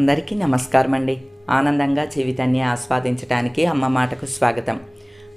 అందరికీ నమస్కారం అండి ఆనందంగా జీవితాన్ని ఆస్వాదించడానికి అమ్మ మాటకు స్వాగతం.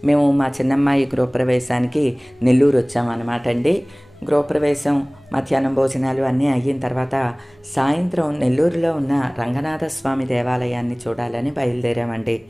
మేము మా చిన్నమ్మాయి గృహప్రవేశానికి నెల్లూరు వచ్చామన్నమాట అండి. గృహప్రవేశం మధ్యాహ్నం భోజనాలు అన్నీ అయిన తర్వాత సాయంత్రం నెల్లూరులో ఉన్న రంగనాథ స్వామి దేవాలయాన్ని చూడాలని బయలుదేరామండి.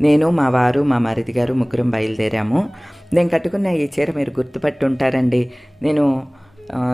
నేను మా వారు మా మరిది గారు ముగ్గురం బయలుదేరాము. నేను కట్టుకున్న ఈ చీర మీరు గుర్తుపట్టు ఉంటారండి. నేను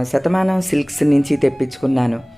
శతమానం సిల్క్స్ నుంచి తెప్పించుకున్నాను.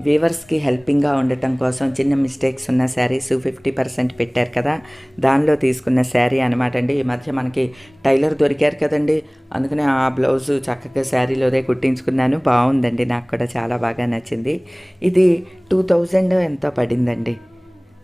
వీవర్స్కి హెల్పింగ్గా ఉండటం కోసం చిన్న మిస్టేక్స్ ఉన్న శారీస్ ఫిఫ్టీ పర్సెంట్ పెట్టారు కదా దానిలో తీసుకున్న శారీ అనమాట అండి. ఈ మధ్య మనకి టైలర్ దొరికారు కదండి. అందుకనే ఆ బ్లౌజు చక్కగా శారీలోదే కుట్టించుకున్నాను. బాగుందండి నాకు కూడా చాలా బాగా నచ్చింది. ఇది టూ థౌజండ్ ఎంతో పడిందండి.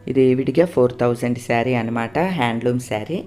ఇది విడిగా ఫోర్ థౌజండ్ శారీ అనమాట హ్యాండ్లూమ్ శారీ.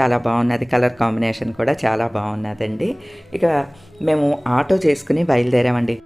చాలా బాగున్నది కలర్ కాంబినేషన్ కూడా చాలా బాగున్నదండి. ఇక మేము ఆటో చేసుకుని బయలుదేరామండి.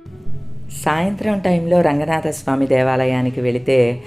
సాయంత్రం టైంలో రంగనాథ స్వామి దేవాలయానికి వెళితే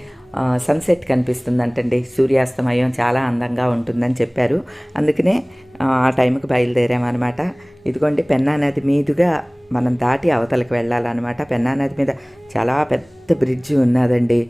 సన్సెట్ కనిపిస్తుందంటండి. సూర్యాస్తమయం చాలా అందంగా ఉంటుందని చెప్పారు. అందుకనే ఆ ఆ టైంకి బయలుదేరామన్నమాట. ఇదిగోండి పెన్నా నది మీదుగా మనం దాటి అవతలకు వెళ్ళాలన్నమాట. పెన్నా నది మీద చాలా పెద్ద బ్రిడ్జ్ ఉన్నదండి.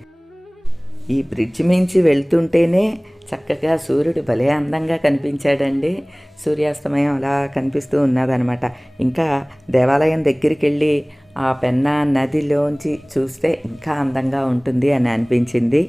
ఈ బ్రిడ్జ్ మించి వెళ్తుంటేనే చక్కగా సూర్యుడు భలే అందంగా కనిపించాడండి. సూర్యాస్తమయం అలా కనిపిస్తూ ఉన్నదనమాట ఇంకా దేవాలయం దగ్గరికి వెళ్ళి ఆ పెన్న నదిలోంచి చూస్తే ఇంకా అందంగా ఉంటుంది అని అనిపించింది.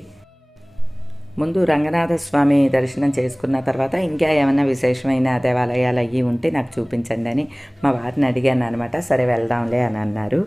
ముందు రంగనాథ స్వామి దర్శనం చేసుకున్న తర్వాత ఇంకా ఏమైనా విశేషమైన దేవాలయాలు అయ్యి ఉంటే నాకు చూపించండి అని మా వారిని అడిగాను అనమాట సరే వెళ్దాంలే అని అన్నారు.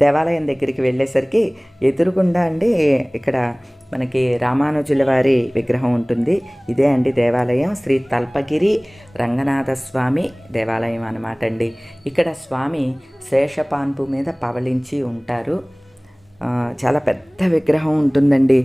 దేవాలయం దగ్గరికి వెళ్ళేసరికి ఎదురుగుండా అండి ఇక్కడ మనకి రామానుజుల వారి విగ్రహం ఉంటుంది. ఇదే అండి దేవాలయం. శ్రీ తల్పగిరి రంగనాథ స్వామి దేవాలయం అనమాట అండి. ఇక్కడ స్వామి శేషపాన్పు మీద పవళించి ఉంటారు. చాలా పెద్ద విగ్రహం ఉంటుందండి.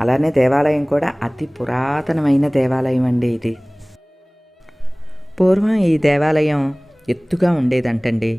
అలానే దేవాలయం కూడా అతి పురాతనమైన దేవాలయం అండి ఇది. పూర్వం ఈ దేవాలయం ఎత్తుగా ఉండేదంటండి.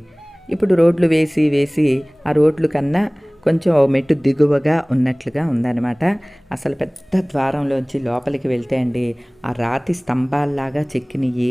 ఇప్పుడు రోడ్లు వేసి వేసి ఆ రోడ్లు కన్నా కొంచెం మెట్టు దిగువగా ఉన్నట్లుగా ఉందన్నమాట. అసలు పెద్ద ద్వారంలోంచి లోపలికి వెళ్తే అండి ఆ రాతి స్తంభాల్లాగా చెక్కినవి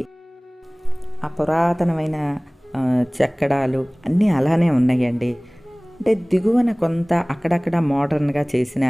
ఆ పురాతనమైన చెక్కడాలు అన్నీ అలానే ఉన్నాయండి. అంటే దిగువన కొంత అక్కడక్కడ మోడర్న్గా చేసిన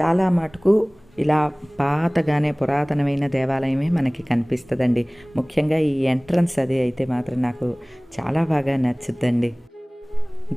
చాలా మటుకు ఇలా పాతగానే పురాతనమైన దేవాలయమే మనకి కనిపిస్తుందండి. ముఖ్యంగా ఈ ఎంట్రన్స్ అది అయితే మాత్రం నాకు చాలా బాగా నచ్చుద్దండి.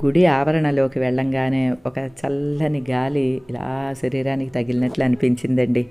గుడి ఆవరణలోకి వెళ్ళంగానే ఒక చల్లని గాలి ఇలా శరీరానికి తగిలినట్లు అనిపించిందండి.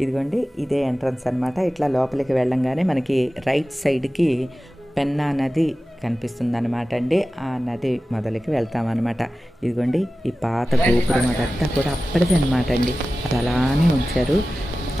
ఇదిగోండి ఇదే ఎంట్రన్స్ అన్నమాట. ఇట్లా లోపలికి వెళ్ళంగానే మనకి రైట్ సైడ్కి పెన్నా నది కనిపిస్తుంది అనమాట అండి. ఆ నది మొదలకి వెళ్తామన్నమాట. ఇదిగోండి ఈ పాత గోపురం అదంతా కూడా అప్పటిది అనమాట అండి. అది అలానే ఉంచారు.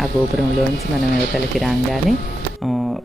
ఆ గోపురంలోంచి మనం యువతలకి రాగానే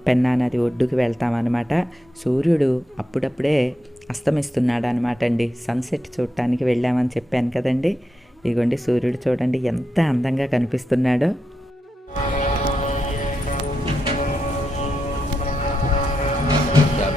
పెన్నా నది ఒడ్డుకి వెళ్తామన్నమాట. సూర్యుడు అప్పుడప్పుడే అస్తమిస్తున్నాడు అనమాట అండి. సన్సెట్ చూడటానికి వెళ్ళామని చెప్పాను కదండి. ఇదిగోండి సూర్యుడు చూడండి ఎంత అందంగా కనిపిస్తున్నాడో.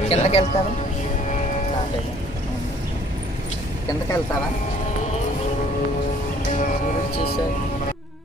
కిందకి వెళ్తావా కిందకి వెళ్తావా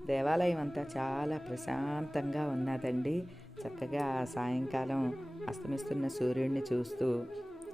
దేవాలయం అంతా చాలా ప్రశాంతంగా ఉన్నదండి. చక్కగా సాయంకాలం అస్తమిస్తున్న సూర్యుడిని చూస్తూ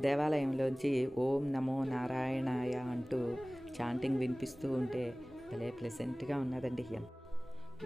దేవాలయంలోంచి ఓం నమో నారాయణాయ అంటూ చాంటింగ్ వినిపిస్తూ ఉంటే భలే ప్లెజెంట్గా ఉన్నదండి.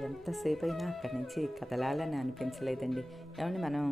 ఎంతసేపు అయినా అక్కడి నుంచి కదలాలని అనిపించలేదండి. ఏమండి మనం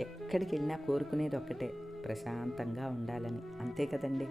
ఎక్కడికి వెళ్ళినా కోరుకునేది ఒక్కటే ప్రశాంతంగా ఉండాలని. అంతే కదండి.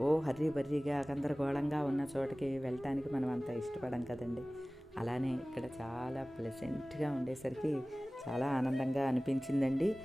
ఓ హర్రీ బర్రీగా గందరగోళంగా ఉన్న చోటకి వెళ్ళటానికి మనం అంత ఇష్టపడం కదండి. అలానే ఇక్కడ చాలా ప్లెజెంట్గా ఉండేసరికి చాలా ఆనందంగా అనిపించిందండి.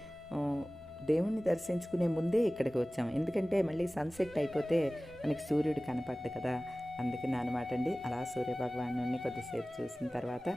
దేవుణ్ణి దర్శించుకునే ముందే ఇక్కడికి వచ్చాం. ఎందుకంటే మళ్ళీ సన్సెట్ అయిపోతే మనకి సూర్యుడు కనపడ్డు కదా. అందుకని అనమాట అండి. అలా సూర్య భగవాను కొద్దిసేపు చూసిన తర్వాత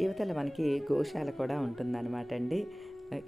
యువతల మనకి గోశాల కూడా ఉంటుందన్నమాట అండి.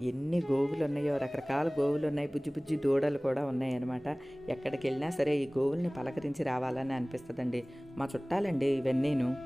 ఎన్ని గోవులు ఉన్నాయో రకరకాల గోవులు ఉన్నాయి బుజ్జి బుజ్జి దూడలు కూడా ఉన్నాయి అనమాట ఎక్కడికి వెళ్ళినా సరే ఈ గోవుల్ని పలకరించి రావాలని అనిపిస్తుందండి. మా చుట్టాలండి ఇవన్నీను.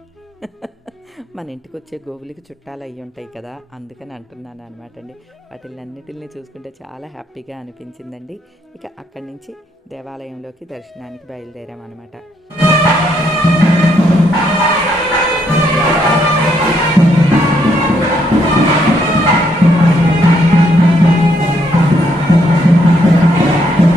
మన ఇంటికి వచ్చే గోవులకి చుట్టాలు అయ్యి ఉంటాయి కదా అందుకని అంటున్నాను అనమాట అండి వాటిని అన్నిటిని చూసుకుంటే చాలా హ్యాపీగా అనిపించిందండి. ఇక అక్కడి నుంచి దేవాలయంలోకి దర్శనానికి బయలుదేరామన్నమాట.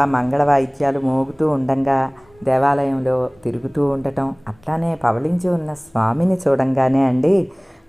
ఆ మంగళ వాయిద్యాలు మోగుతూ ఉండంగా దేవాలయంలో తిరుగుతూ ఉండటం అట్లానే పవళించి ఉన్న స్వామిని చూడంగానే అండి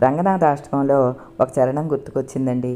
రంగనాథాష్టకంలో ఒక చరణం గుర్తుకొచ్చిందండి.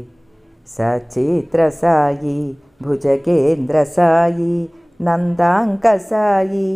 సచిత్ర సాయి భుజగేంద్ర సాయి నందాంక సాయి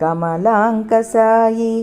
కమలాంక సాయి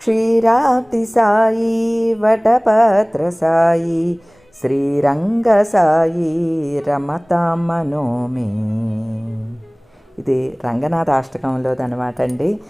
క్షీరాతి సాయి వటపత్ర సాయి శ్రీరంగ సాయి రమతాం మనోమే ఇది అనమాట అండి.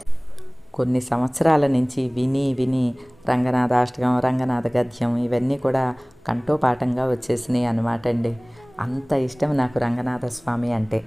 కొన్ని సంవత్సరాల నుంచి విని విని రంగనాథాష్టకం రంగనాథ గద్యం ఇవన్నీ కూడా కంఠోపాఠంగా వచ్చేసినాయి అనమాట అండి. అంత ఇష్టం నాకు రంగనాథ స్వామి అంటే.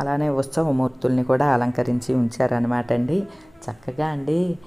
అలానే ఉత్సవమూర్తుల్ని కూడా అలంకరించి ఉంచారనమాట అండి. చక్కగా అండి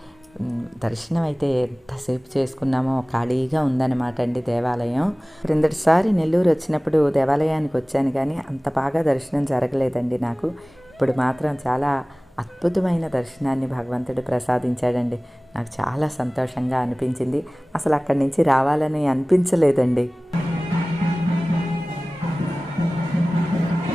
దర్శనం అయితే ఎంతసేపు చేసుకున్నామో ఖాళీగా ఉందన్నమాట అండి దేవాలయం. క్రిందటిసారి నెల్లూరు వచ్చినప్పుడు దేవాలయానికి వచ్చాను కానీ అంత బాగా దర్శనం జరగలేదండి నాకు. ఇప్పుడు మాత్రం చాలా అద్భుతమైన దర్శనాన్ని భగవంతుడు ప్రసాదించాడండి. నాకు చాలా సంతోషంగా అనిపించింది. అసలు అక్కడి నుంచి రావాలని అనిపించలేదండి.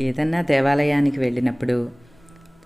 ఏదన్నా దేవాలయానికి వెళ్ళినప్పుడు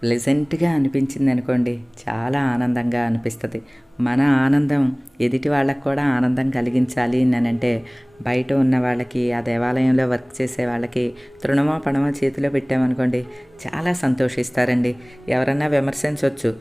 ప్లెజెంట్గా అనిపించింది అనుకోండి చాలా ఆనందంగా అనిపిస్తుంది. మన ఆనందం ఎదుటి వాళ్ళకు కూడా ఆనందం కలిగించాలి అని అంటే బయట ఉన్న వాళ్ళకి ఆ దేవాలయంలో వర్క్ చేసే వాళ్ళకి తృణమో పణమో చేతిలో పెట్టామనుకోండి చాలా సంతోషిస్తారండి. ఎవరన్నా విమర్శించవచ్చు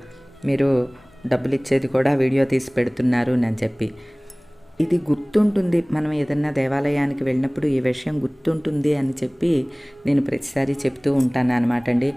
మీరు డబ్బులు ఇచ్చేది కూడా వీడియో తీసి పెడుతున్నారు అని చెప్పి. ఇది గుర్తుంటుంది మనం ఏదన్నా దేవాలయానికి వెళ్ళినప్పుడు ఈ విషయం గుర్తుంటుంది అని చెప్పి నేను ప్రతిసారి చెప్తూ ఉంటాను అనమాట అండి.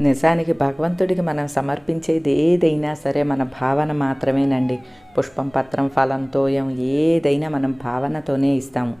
నిజానికి భగవంతుడికి మనం సమర్పించేది ఏదైనా సరే మన భావన మాత్రమేనండి. పుష్పం పత్రం ఫలం తోయం ఏదైనా మనం భావనతోనే ఇస్తాము.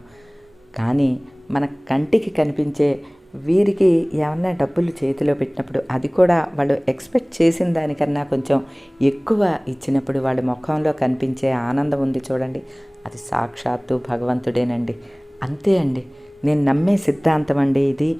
కానీ మన కంటికి కనిపించే వీరికి ఏమన్నా డబ్బులు చేతిలో పెట్టినప్పుడు అది కూడా వాళ్ళు ఎక్స్పెక్ట్ చేసిన దానికన్నా కొంచెం ఎక్కువ ఇచ్చినప్పుడు వాళ్ళ ముఖంలో కనిపించే ఆనందం ఉంది చూడండి. అది సాక్షాత్తు భగవంతుడేనండి. అంతే అండి. నేను నమ్మే సిద్ధాంతం అండి ఇది.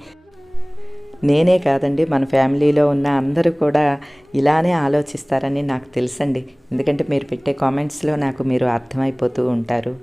నేనే కాదండి మన ఫ్యామిలీలో ఉన్న అందరూ కూడా ఇలానే ఆలోచిస్తారని నాకు తెలుసండి. ఎందుకంటే మీరు పెట్టే కామెంట్స్లో నాకు మీరు అర్థమైపోతూ ఉంటారు.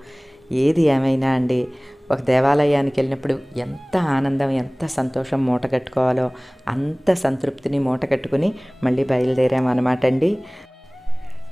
ఏది ఏమైనా అండి ఒక దేవాలయానికి వెళ్ళినప్పుడు ఎంత ఆనందం ఎంత సంతోషం మూట కట్టుకోవాలో అంత సంతృప్తిని మూట కట్టుకుని మళ్ళీ బయలుదేరామన్నమాట అండి.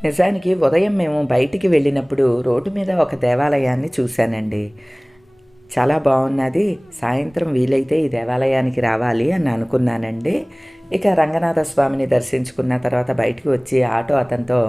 నిజానికి ఉదయం మేము బయటికి వెళ్ళినప్పుడు రోడ్డు మీద ఒక దేవాలయాన్ని చూశానండి. చాలా బాగున్నది. సాయంత్రం వీలైతే ఈ దేవాలయానికి రావాలి అని అనుకున్నానండి. ఇక రంగనాథ స్వామిని దర్శించుకున్న తర్వాత బయటకు వచ్చి ఆటో అతనితో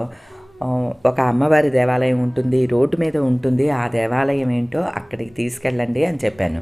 ఒక అమ్మవారి దేవాలయం ఉంటుంది రోడ్డు మీద ఉంటుంది ఆ దేవాలయం ఏంటో అక్కడికి తీసుకెళ్ళండి అని చెప్పాను.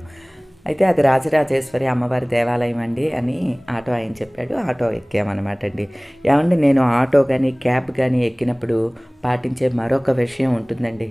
అయితే అది రాజరాజేశ్వరి అమ్మవారి దేవాలయం అండి అని ఆటో ఆయన చెప్పాడు. ఆటో ఎక్కామన్నమాట అండి ఏమండి నేను ఆటో కానీ క్యాబ్ కానీ ఎక్కినప్పుడు పాటించే మరొక విషయం ఉంటుందండి.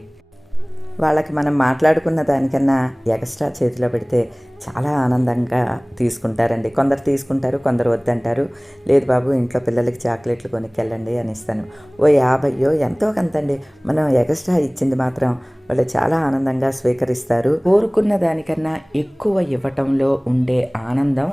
వాళ్ళకి మనం మాట్లాడుకున్న దానికన్నా ఎక్స్ట్రా చేతిలో పెడితే చాలా ఆనందంగా తీసుకుంటారండి. కొందరు తీసుకుంటారు కొందరు వద్దంటారు. లేదు బాబు ఇంట్లో పిల్లలకి చాక్లెట్లు కొనుక్కెళ్ళండి అని ఇస్తాను. ఓ యాభయ్యో ఎంతో కొంతండి. మనం ఎక్స్ట్రా ఇచ్చింది మాత్రం వాళ్ళు చాలా ఆనందంగా స్వీకరిస్తారు. కోరుకున్న దానికన్నా ఎక్కువ ఇవ్వటంలో ఉండే ఆనందం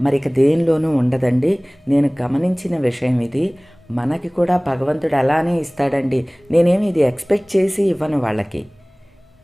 మరిక దేనిలోనూ ఉండదండి. నేను గమనించిన విషయం ఇది. మనకి కూడా భగవంతుడు అలానే ఇస్తాడండి. నేనేమి ఇది ఎక్స్పెక్ట్ చేసి ఇవ్వను వాళ్ళకి.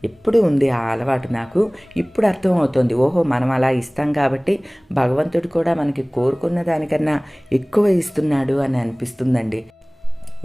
ఎప్పుడు ఉంది ఆ అలవాటు నాకు. ఇప్పుడు అర్థమవుతుంది. ఓహో మనం అలా ఇస్తాం కాబట్టి భగవంతుడు కూడా మనకి కోరుకున్న దానికన్నా ఎక్కువ ఇస్తున్నాడు అని అనిపిస్తుందండి.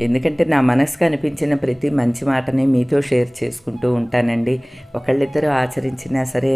ఎందుకంటే నా మనసుకు అనిపించిన ప్రతి మంచి మాటని మీతో షేర్ చేసుకుంటూ ఉంటానండి. ఒకళ్ళిద్దరూ ఆచరించినా సరే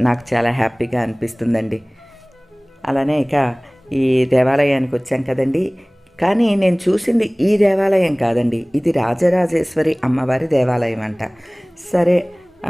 నాకు చాలా హ్యాపీగా అనిపిస్తుందండి. అలానే ఇక ఈ దేవాలయానికి వచ్చాం కదండి. కానీ నేను చూసింది ఈ దేవాలయం కాదండి. ఇది రాజరాజేశ్వరి అమ్మవారి దేవాలయం అంట. సరే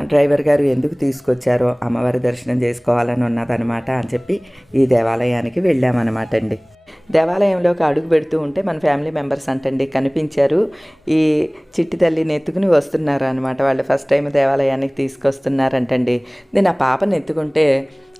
డ్రైవర్ గారు ఎందుకు తీసుకొచ్చారో అమ్మవారి దర్శనం చేసుకోవాలని ఉన్నదనమాట అని చెప్పి ఈ దేవాలయానికి వెళ్ళామన్నమాట అండి. దేవాలయంలోకి అడుగు పెడుతూ ఉంటే మన ఫ్యామిలీ మెంబర్స్ అంటండి కనిపించారు. ఈ చిట్టి తల్లిని ఎత్తుకుని వస్తున్నారు అనమాట వాళ్ళు ఫస్ట్ టైం దేవాలయానికి తీసుకొస్తున్నారంటండి. నేను ఆ పాపని ఎత్తుకుంటే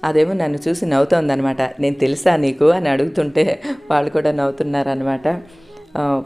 అదేమో నన్ను చూసి నవ్వుతోందనమాట నేను తెలుసా నీకు అని అడుగుతుంటే వాళ్ళు కూడా నవ్వుతున్నారనమాట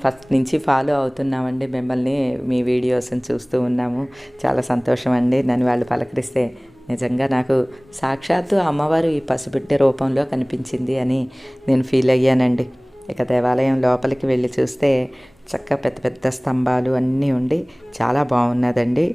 ఫస్ట్ నుంచి ఫాలో అవుతున్నామండి మిమ్మల్ని మీ వీడియోస్ని చూస్తూ ఉన్నాము. చాలా సంతోషం అండి. నన్ను వాళ్ళు పలకరిస్తే నిజంగా నాకు సాక్షాత్తు అమ్మవారు ఈ పసిబిడ్డ రూపంలో కనిపించింది అని నేను ఫీల్ అయ్యానండి. ఇక దేవాలయం లోపలికి వెళ్ళి చూస్తే చక్కగా పెద్ద పెద్ద స్తంభాలు అన్నీ ఉండి చాలా బాగున్నదండి.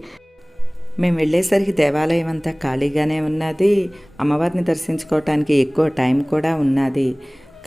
మేము వెళ్ళేసరికి దేవాలయం అంతా ఖాళీగానే ఉన్నది. అమ్మవారిని దర్శించుకోవటానికి ఎక్కువ టైం కూడా ఉన్నది.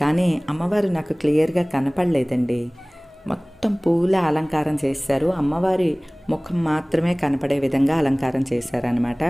కానీ అమ్మవారు నాకు క్లియర్గా కనపడలేదండి. మొత్తం పూల అలంకారం చేశారు. అమ్మవారి ముఖం మాత్రమే కనపడే విధంగా అలంకారం చేశారనమాట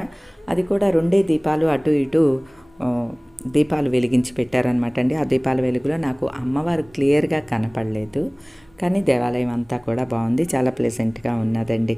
అది కూడా రెండే దీపాలు అటు ఇటు దీపాలు వెలిగించి పెట్టారనమాట అండి. ఆ దీపాల వెలుగులో నాకు అమ్మవారు క్లియర్గా కనపడలేదు. కానీ దేవాలయం అంతా కూడా బాగుంది. చాలా ప్లెజెంట్గా ఉన్నదండి.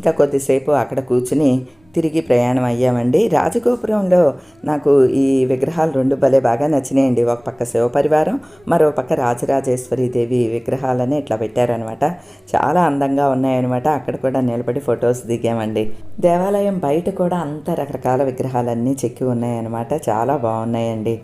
ఇంకా కొద్దిసేపు అక్కడ కూర్చుని తిరిగి ప్రయాణం అయ్యామండి. రాజగోపురంలో నాకు ఈ విగ్రహాలు రెండు భలే బాగా నచ్చినాయండి. ఒక పక్క శివపరివారం మరో పక్క రాజరాజేశ్వరి దేవి విగ్రహాలని ఇట్లా పెట్టారనమాట చాలా అందంగా ఉన్నాయన్నమాట. అక్కడ కూడా నిలబడి ఫొటోస్ దిగామండి. దేవాలయం బయట కూడా అంత రకరకాల విగ్రహాలన్నీ చెక్కి ఉన్నాయన్నమాట. చాలా బాగున్నాయండి.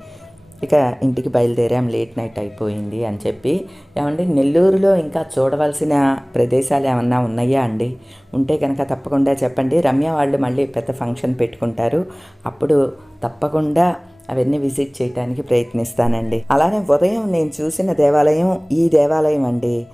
ఇక ఇంటికి బయలుదేరాం లేట్ నైట్ అయిపోయింది అని చెప్పి. ఏమండి నెల్లూరులో ఇంకా చూడవలసిన ప్రదేశాలు ఏమన్నా ఉన్నాయా అండి? ఉంటే కనుక తప్పకుండా చెప్పండి. రమ్య వాళ్ళు మళ్ళీ పెద్ద ఫంక్షన్ పెట్టుకుంటారు. అప్పుడు తప్పకుండా అవన్నీ విజిట్ చేయడానికి ప్రయత్నిస్తానండి. అలానే ఉదయం నేను చూసిన దేవాలయం ఈ దేవాలయం అండి.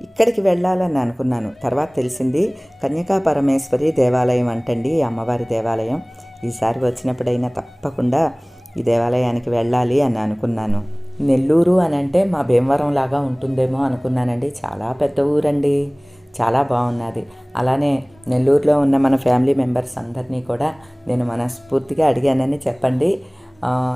ఇక్కడికి వెళ్ళాలని అనుకున్నాను. తర్వాత తెలిసింది కన్యకా పరమేశ్వరి దేవాలయం అంటండి అమ్మవారి దేవాలయం. ఈసారి వచ్చినప్పుడైనా తప్పకుండా ఈ దేవాలయానికి వెళ్ళాలి అని అనుకున్నాను. నెల్లూరు అని అంటే మా భీమవరం లాగా ఉంటుందేమో అనుకున్నానండి. చాలా పెద్ద ఊరండి. చాలా బాగున్నది. అలానే నెల్లూరులో ఉన్న మన ఫ్యామిలీ మెంబర్స్ అందరినీ కూడా నేను మనస్ఫూర్తిగా అడిగానని చెప్పండి.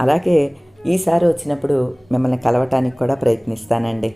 అలాగే ఈసారి వచ్చినప్పుడు మిమ్మల్ని కలవటానికి కూడా ప్రయత్నిస్తానండి.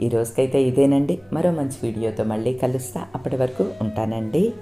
ఈ రోజుకైతే ఇదేనండి. మరో మంచి వీడియోతో మళ్ళీ కలుస్తా. అప్పటి వరకు ఉంటానండి.